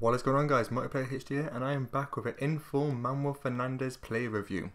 What is going on guys, Multiplayer HD here and I am back with an informed Manuel Fernandes play review.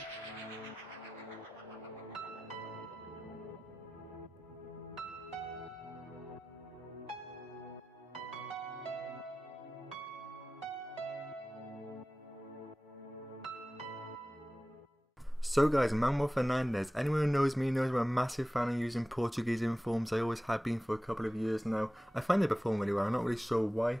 So guys, Manuel Fernandes, anyone who knows me knows I'm a massive fan of using Portuguese informs, I always have been for a couple of years now. I find they perform really well, I'm not really sure why,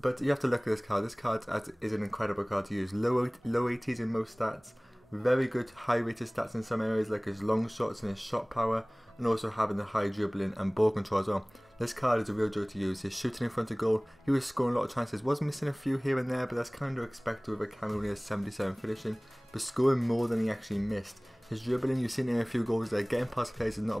but you have to look at this card. This card is an incredible card to use. Low, low 80s in most stats, very good high rated stats in some areas like his long shots and his shot power, and also having the high dribbling and ball control as well. This card is a real joy to use. His shooting in front of goal, he was scoring a lot of chances, was missing a few here and there, but that's kind of expected with a Cameroonian 77 finishing but scoring more than he actually missed. His dribbling, you've seen in a few goals there, getting past players is not a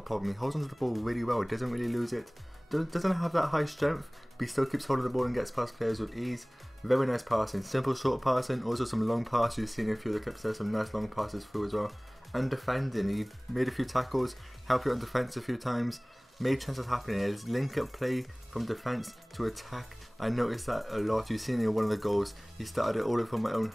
problem. He holds onto the ball really well, doesn't really lose it. Doesn't have that high strength, but he still keeps holding the ball and gets past players with ease. Very nice passing, simple short passing, also some long passes. You've seen a few of the clips there, some nice long passes through as well. And defending, he made a few tackles, helped you on defence a few times, made chances happen. His link up play from defence to attack, I noticed that a lot. You've seen in one of the goals, he started it all from my own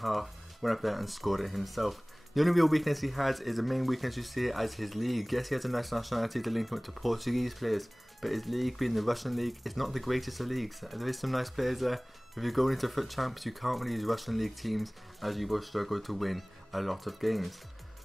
half went up there and scored it himself. The only real weakness he has is the main weakness you see as his league. Yes, he has a nice nationality to link him up to Portuguese players, but his league, being the Russian league, is not the greatest of leagues. There is some nice players there. If you're going into FUT Champs, you can't really use Russian league teams as you will struggle to win a lot of games.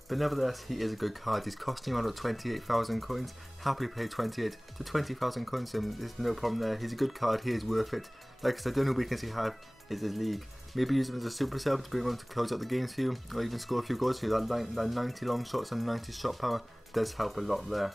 But nevertheless, he is a good card. He's costing around 28,000 coins. Happily pay 28 to 20,000 coins, and there's no problem there. He's a good card. He is worth it. Like I said, the only weakness he has is his league. Maybe use him as a super sub to bring on to close out the games for you, or even score a few goals for you. That 90 long shots and 90 shot power does help a lot there.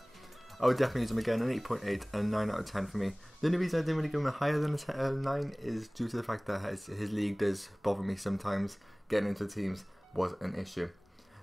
I would definitely use him again, an 8.8 and 9 out of 10 for me. The only reason I didn't really give him a higher than a uh, 9 is due to the fact that his, his league does bother me sometimes. Getting into teams was an issue.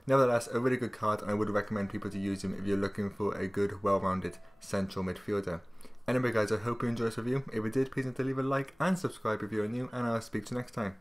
Nevertheless, a really good card and I would recommend people to use him if you're looking for a good, well-rounded central midfielder. Anyway guys, I hope you enjoyed this review. If you did, please don't leave a like and subscribe if you're new and I'll speak to you next time.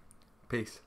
Peace.